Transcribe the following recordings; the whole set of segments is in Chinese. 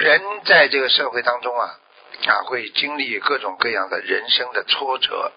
人在这个社会当中啊啊，会经历各种各样的人生的挫折。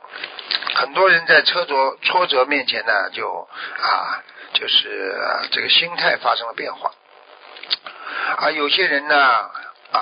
很多人在挫折挫折面前呢，就啊，就是这个心态发生了变化。而，有些人呢啊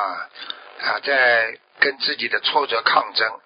啊，在跟自己的挫折抗争。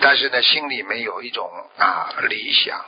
但是呢，心里没有一种啊理想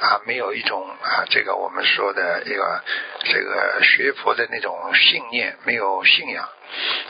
啊，没有一种啊这个我们说的一个这个学佛的那种信念，没有信仰，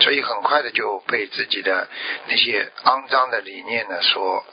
所以很快的就被自己的那些肮脏的理念呢所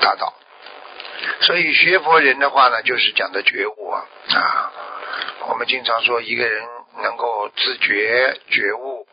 打倒。所以学佛人的话呢，就是讲的觉悟啊啊。我们经常说，一个人能够自觉觉悟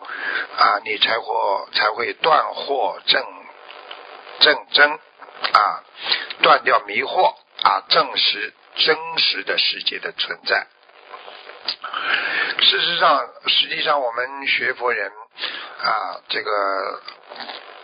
啊，你才会才会断惑正。正真啊，断掉迷惑啊，证实真实的世界的存在。事实上，实际上我们学佛人啊，这个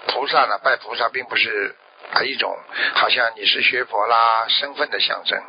菩萨呢，拜菩萨并不是啊一种好像你是学佛啦身份的象征，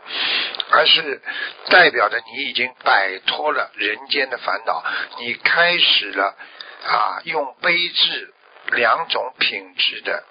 而是代表着你已经摆脱了人间的烦恼，你开始了啊用悲智两种品质的。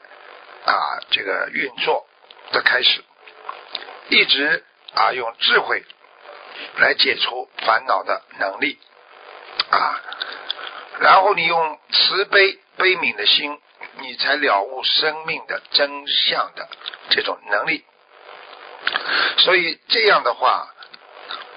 啊，这个运作的开始，一直啊用智慧来解除烦恼的能力啊，然后你用慈悲悲悯的心，你才了悟生命的真相的这种能力。所以这样的话，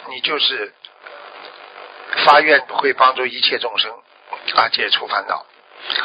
你就是发愿会帮助一切众生啊解除烦恼。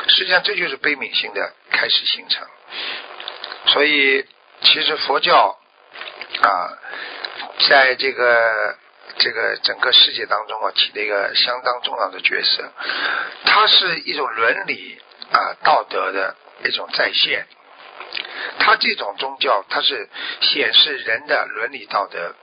实际上，这就是悲悯心的开始形成。所以，其实佛教啊，在这个这个整个世界当中啊，起了一个相当重要的角色。它是一种伦理啊道德的一种再现。它这种宗教，它是显示人的伦理道德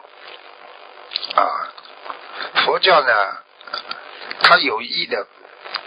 啊。佛教呢，它有意的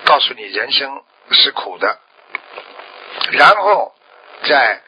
告诉你人生是苦的，然后再。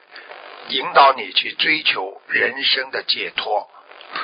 引导你去追求人生的解脱，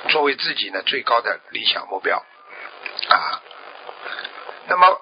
作为自己呢最高的理想目标啊。那么，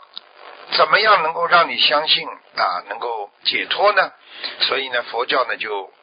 怎么样能够让你相信啊能够解脱呢？所以呢，佛教呢就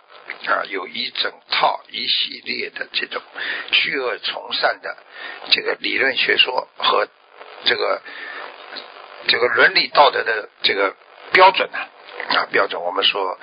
啊有一整套一系列的这种去恶从善的这个理论学说和这个这个伦理道德的这个标准呢。啊，标准我们说，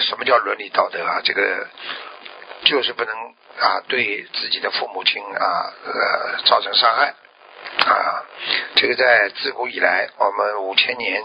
什么叫伦理道德啊？这个就是不能啊，对自己的父母亲啊，呃，造成伤害啊。这个在自古以来，我们五千年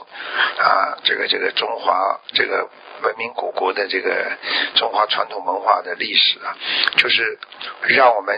啊，这个这个中华这个文明古国的这个中华传统文化的历史啊，就是让我们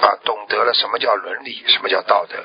啊懂得了什么叫伦理，什么叫道德。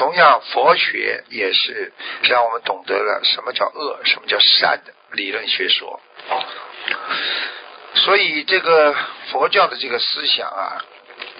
同样，佛学也是让我们懂得了什么叫恶，什么叫善的理论学说。所以，这个佛教的这个思想啊，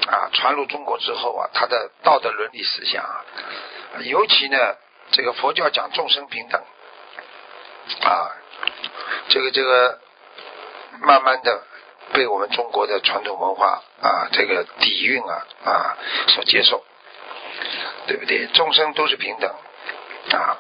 啊，传入中国之后啊，它的道德伦理思想啊，尤其呢，这个佛教讲众生平等啊，这个这个，慢慢的被我们中国的传统文化啊，这个底蕴啊啊所接受。对不对？众生都是平等啊！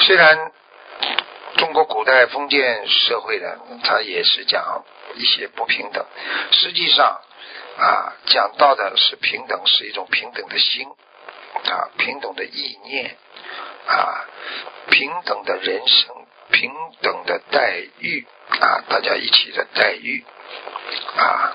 虽然中国古代封建社会呢，它也是讲一些不平等，实际上啊，讲到的是平等，是一种平等的心啊，平等的意念啊，平等的人生，平等的待遇啊，大家一起的待遇啊，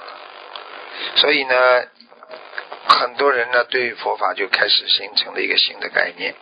所以呢。很多人呢，对佛法就开始形成了一个新的概念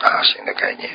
啊，新的概念，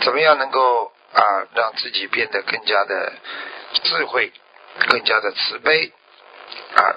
怎么样能够啊，让自己变得更加的智慧，更加的慈悲啊，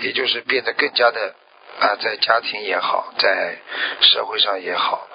也就是变得更加的啊，在家庭也好，在社会上也好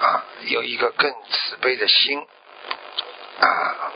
啊，有一个更慈悲的心啊，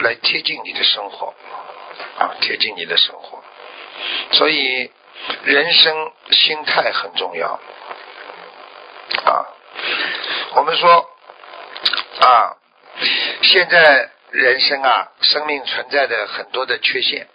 来贴近你的生活啊，贴近你的生活，所以。人生心态很重要啊！我们说啊，现在人生啊，生命存在的很多的缺陷，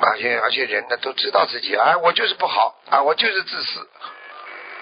而且而且人呢都知道自己啊，我就是不好啊，我就是自私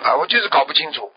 啊，我就是搞不清楚。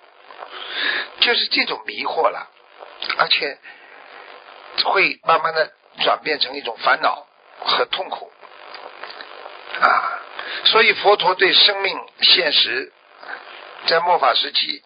就是这种迷惑了，而且会慢慢的转变成一种烦恼和痛苦啊。所以佛陀对生命现实，在末法时期，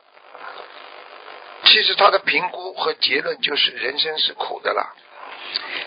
其实他的评估和结论就是人生是苦的了。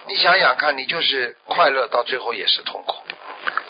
你想想看，你就是快乐，到最后也是痛苦；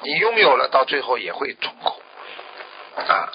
你拥有了，到最后也会痛苦啊。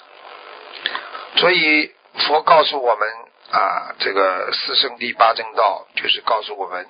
所以佛告诉我们啊，这个四圣地八正道，就是告诉我们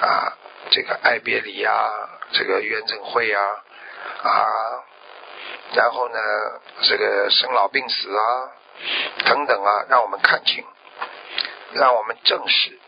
啊，这个爱别离啊，这个怨憎会啊啊。然后呢，这个生老病死啊，等等啊，让我们看清，让我们正视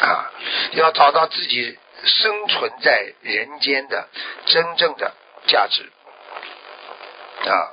啊，要找到自己生存在人间的真正的价值啊。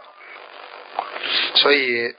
所以，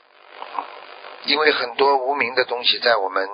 因为很多无名的东西在我们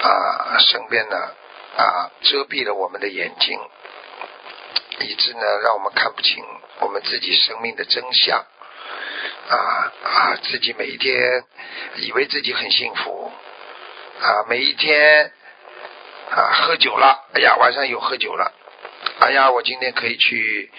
啊身边呢啊遮蔽了我们的眼睛，以致呢让我们看不清。我们自己生命的真相啊啊！自己每一天以为自己很幸福啊，每一天啊喝酒了，哎呀，晚上又喝酒了，哎呀，我今天可以去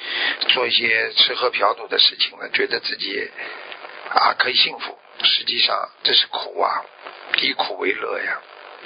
做一些吃喝嫖赌的事情了，觉得自己啊可以幸福。实际上这是苦啊，以苦为乐呀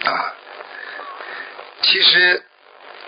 啊！其实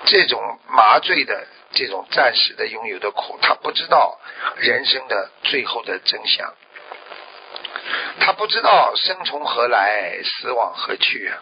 这种麻醉的。这种暂时的拥有的苦，他不知道人生的最后的真相，他不知道生从何来，死往何去啊！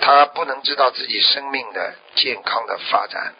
他不能知道自己生命的健康的发展，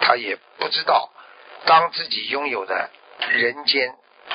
他也不知道当自己拥有的人间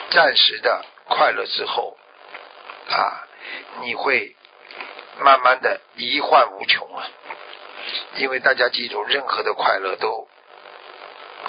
暂时的快乐之后啊，你会慢慢的遗患无穷啊！因为大家记住，任何的快乐都。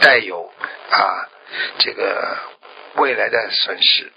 带有啊，这个未来的损失，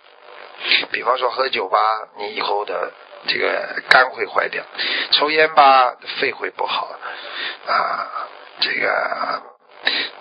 比方说喝酒吧，你以后的这个肝会坏掉；抽烟吧，肺会不好啊。这个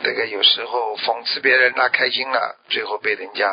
那个有时候讽刺别人那开心了，最后被人家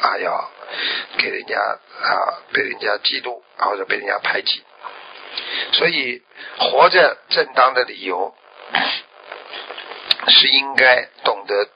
啊要给人家啊被人家嫉妒或者被人家排挤，所以活着正当的理由。是应该懂得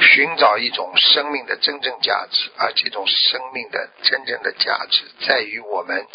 寻找一种生命的真正价值，而这种生命的真正的价值在于我们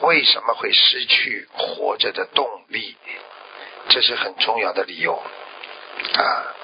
为什么会失去活着的动力，这是很重要的理由啊！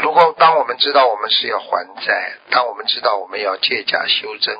如果当我们知道我们是要还债，当我们知道我们要借假修真，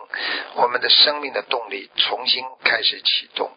我们的生命的动力重新开始启动。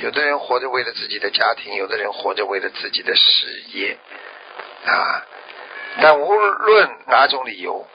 有的人活着为了自己的家庭，有的人活着为了自己的事业啊。但无论哪种理由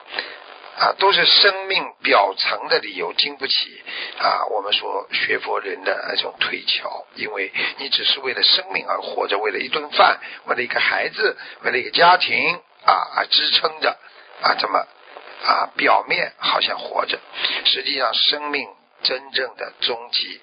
啊，都是生命表层的理由，经不起啊我们说学佛人的那种推敲。因为你只是为了生命而活着，为了一顿饭，为了一个孩子，为了一个家庭啊而支撑着啊，这么啊表面好像活着，实际上生命。真正的终极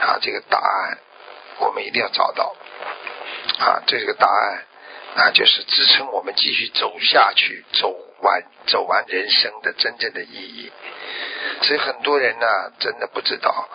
啊，这个答案我们一定要找到啊！这个答案啊，就是支撑我们继续走下去、走完、走完人生的真正的意义。所以很多人呢，真的不知道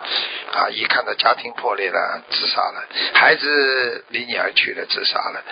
啊！一看到家庭破裂了，自杀了；孩子离你而去了，自杀了；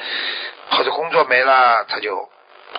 或者工作没了，他就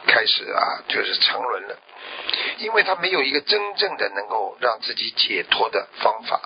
开始啊，就是沉沦了。因为他没有一个真正的能够让自己解脱的方法，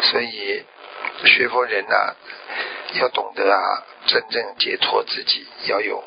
所以学佛人呢，要懂得啊，真正解脱自己，要有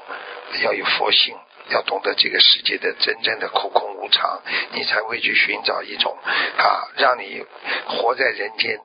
要有佛性，要懂得这个世界的真正的苦空无常，你才会去寻找一种啊，让你活在人间。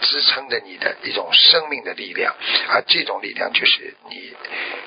支撑着你的一种生命的力量，而这种力量就是你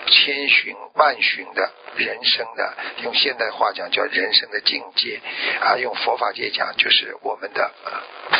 千寻万寻的人生的，用现代话讲叫人生的境界，啊，用佛法界讲就是我们的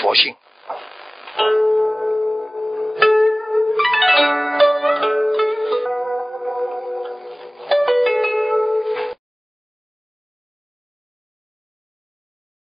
佛性。